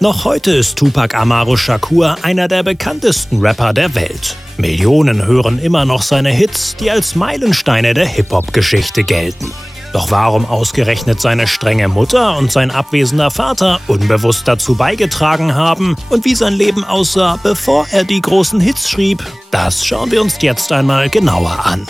Noch heute ist Tupac Amaru Shakur einer der bekanntesten Rapper der Welt. Millionen hören immer noch seine Hits, die als Meilensteine der Hip-Hop-Geschichte gelten. Doch warum ausgerechnet seine strenge Mutter und sein abwesender Vater unbewusst dazu beigetragen haben und wie sein Leben aussah, bevor er die großen Hits schrieb, das schauen wir uns jetzt einmal genauer an.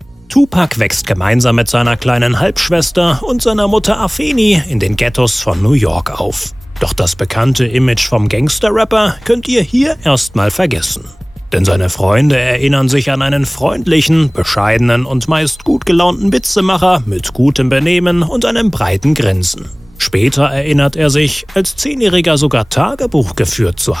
Tupac wächst gemeinsam mit seiner kleinen Halbschwester und seiner Mutter Afeni in den Ghettos von New York auf. Doch das bekannte Image vom Gangster-Rapper könnt ihr hier erstmal vergessen. Denn seine Freunde erinnern sich an einen freundlichen, bescheidenen und meist gut gelaunten Witzemacher mit gutem Benehmen und einem breiten Grinsen. Später erinnert er sich, als Zehnjähriger sogar Tagebuch geführt zu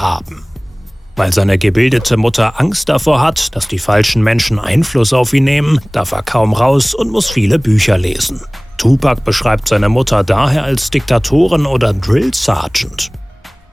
haben. Weil seine gebildete Mutter Angst davor hat, dass die falschen Menschen Einfluss auf ihn nehmen, darf er kaum raus und muss viele Bücher lesen. Tupac beschreibt seine Mutter daher als Diktatorin oder Drill Sergeant.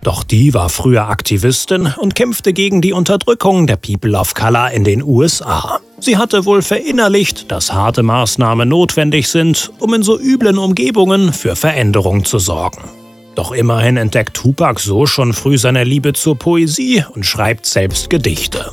Doch die war früher Aktivistin und kämpfte gegen die Unterdrückung der People of Color in den USA. Sie hatte wohl verinnerlicht, dass harte Maßnahmen notwendig sind, um in so üblen Umgebungen für Veränderung zu sorgen. Doch immerhin entdeckt Tupac so schon früh seine Liebe zur Poesie und schreibt selbst Gedichte.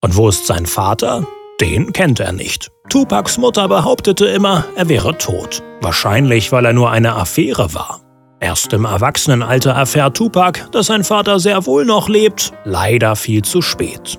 Und wo ist sein Vater? Den kennt er nicht. Tupacs Mutter behauptete immer, er wäre tot. Wahrscheinlich, weil er nur eine Affäre war. Erst im Erwachsenenalter erfährt Tupac, dass sein Vater sehr wohl noch lebt, leider viel zu spät.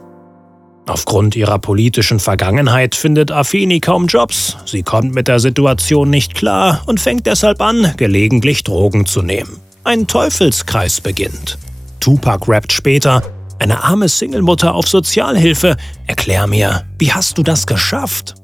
Aufgrund ihrer politischen Vergangenheit findet Afeni kaum Jobs, sie kommt mit der Situation nicht klar und fängt deshalb an, gelegentlich Drogen zu nehmen. Ein Teufelskreis beginnt. Tupac rappt später, eine arme Singlemutter auf Sozialhilfe, erklär mir, wie hast du das geschafft?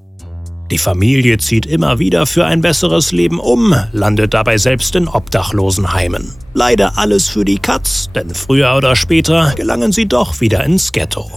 Die Familie zieht immer wieder für ein besseres Leben um, landet dabei selbst in Obdachlosenheimen. Leider alles für die Katz, denn früher oder später gelangen sie doch wieder ins Ghetto.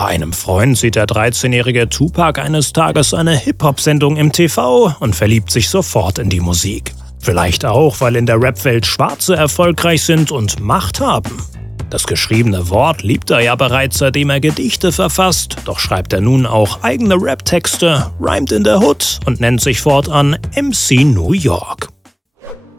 Bei einem Freund sieht der 13-jährige Tupac eines Tages eine Hip-Hop-Sendung im TV und verliebt sich sofort in die Musik. Vielleicht auch, weil in der Rap-Welt Schwarze erfolgreich sind und Macht haben. Das geschriebene Wort liebt er ja bereits, seitdem er Gedichte verfasst, doch schreibt er nun auch eigene Rap-Texte, rhymt in der Hood und nennt sich fortan MC New York.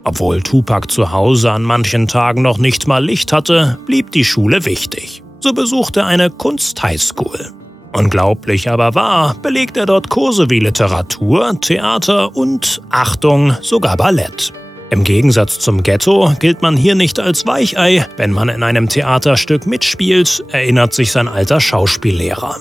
Obwohl Tupac zu Hause an manchen Tagen noch nicht mal Licht hatte, blieb die Schule wichtig. So besuchte er eine Kunst-Highschool. Unglaublich aber wahr, belegt er dort Kurse wie Literatur, Theater und, Achtung, sogar Ballett. Im Gegensatz zum Ghetto gilt man hier nicht als Weichei, wenn man in einem Theaterstück mitspielt, erinnert sich sein alter Schauspiellehrer.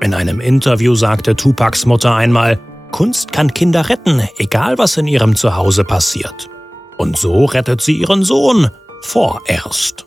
In einem Interview sagte Tupacs Mutter einmal, Kunst kann Kinder retten, egal was in ihrem Zuhause passiert. Und so rettet sie ihren Sohn vorerst.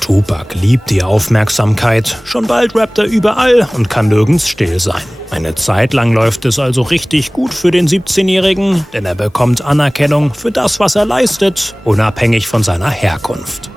Tupac liebt die Aufmerksamkeit, schon bald rappt er überall und kann nirgends still sein. Eine Zeit lang läuft es also richtig gut für den 17-Jährigen, denn er bekommt Anerkennung für das, was er leistet, unabhängig von seiner Herkunft.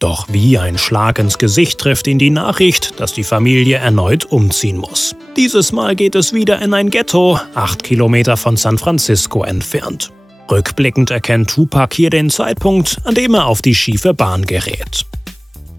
Doch wie ein Schlag ins Gesicht trifft ihn die Nachricht, dass die Familie erneut umziehen muss. Dieses Mal geht es wieder in ein Ghetto, acht Kilometer von San Francisco entfernt. Rückblickend erkennt Tupac hier den Zeitpunkt, an dem er auf die schiefe Bahn gerät.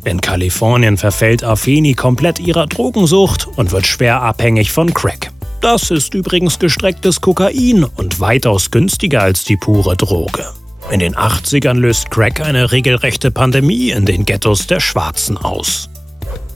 In Kalifornien verfällt Afeni komplett ihrer Drogensucht und wird schwer abhängig von Crack. Das ist übrigens gestrecktes Kokain und weitaus günstiger als die pure Droge. In den 80ern löst Crack eine regelrechte Pandemie in den Ghettos der Schwarzen aus.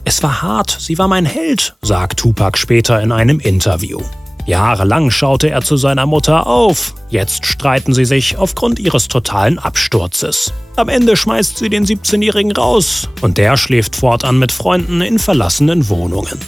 Es war hart, sie war mein Held, sagt Tupac später in einem Interview. Jahrelang schaute er zu seiner Mutter auf. Jetzt streiten sie sich aufgrund ihres totalen Absturzes. Am Ende schmeißt sie den 17-Jährigen raus und der schläft fortan mit Freunden in verlassenen Wohnungen.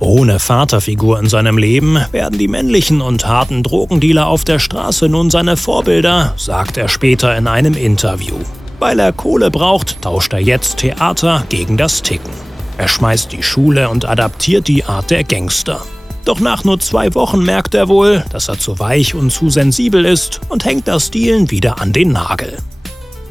Ohne Vaterfigur in seinem Leben werden die männlichen und harten Drogendealer auf der Straße nun seine Vorbilder, sagt er später in einem Interview. Weil er Kohle braucht, tauscht er jetzt Theater gegen das Ticken. Er schmeißt die Schule und adaptiert die Art der Gangster. Doch nach nur zwei Wochen merkt er wohl, dass er zu weich und zu sensibel ist und hängt das Stilen wieder an den Nagel.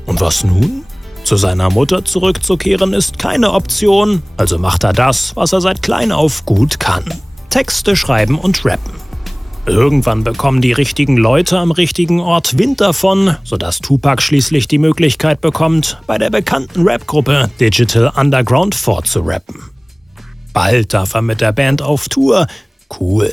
Und was nun? Zu seiner Mutter zurückzukehren ist keine Option, also macht er das, was er seit klein auf gut kann. Texte schreiben und rappen. Irgendwann bekommen die richtigen Leute am richtigen Ort Wind davon, sodass Tupac schließlich die Möglichkeit bekommt, bei der bekannten Rapgruppe Digital Underground vorzurappen. Bald darf er mit der Band auf Tour, Cool.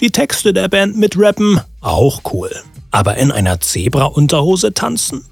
Die Texte der Band mitrappen? Auch cool. Aber in einer Zebra-Unterhose tanzen?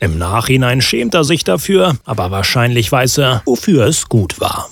Im Nachhinein schämt er sich dafür, aber wahrscheinlich weiß er, wofür es gut war.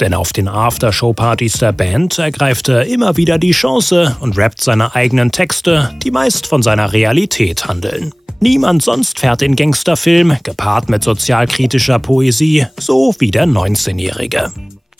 Denn auf den Aftershow-Partys der Band ergreift er immer wieder die Chance und rappt seine eigenen Texte, die meist von seiner Realität handeln. Niemand sonst fährt den Gangsterfilm, gepaart mit sozialkritischer Poesie, so wie der 19-Jährige.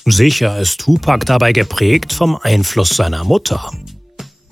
Sicher ist Tupac dabei geprägt vom Einfluss seiner Mutter.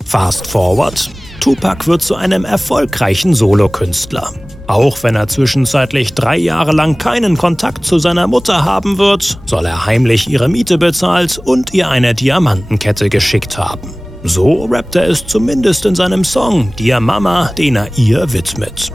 Fast forward, Tupac wird zu einem erfolgreichen Solokünstler. Auch wenn er zwischenzeitlich drei Jahre lang keinen Kontakt zu seiner Mutter haben wird, soll er heimlich ihre Miete bezahlt und ihr eine Diamantenkette geschickt haben. So rappt er es zumindest in seinem Song Dear Mama, den er ihr widmet.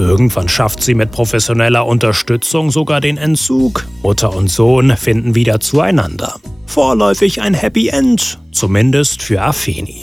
Irgendwann schafft sie mit professioneller Unterstützung sogar den Entzug. Mutter und Sohn finden wieder zueinander. Vorläufig ein Happy End, zumindest für Afeni.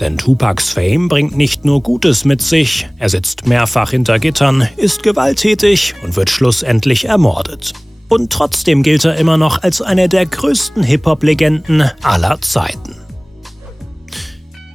Denn Tupacs Fame bringt nicht nur Gutes mit sich, er sitzt mehrfach hinter Gittern, ist gewalttätig und wird schlussendlich ermordet. Und trotzdem gilt er immer noch als eine der größten Hip-Hop-Legenden aller Zeiten.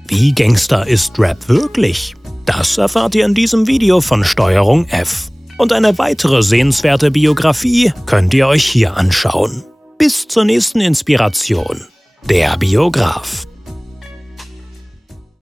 Wie Gangster ist Rap wirklich? Das erfahrt ihr in diesem Video von Steuerung F. Und eine weitere sehenswerte Biografie könnt ihr euch hier anschauen. Bis zur nächsten Inspiration. Der Biograf.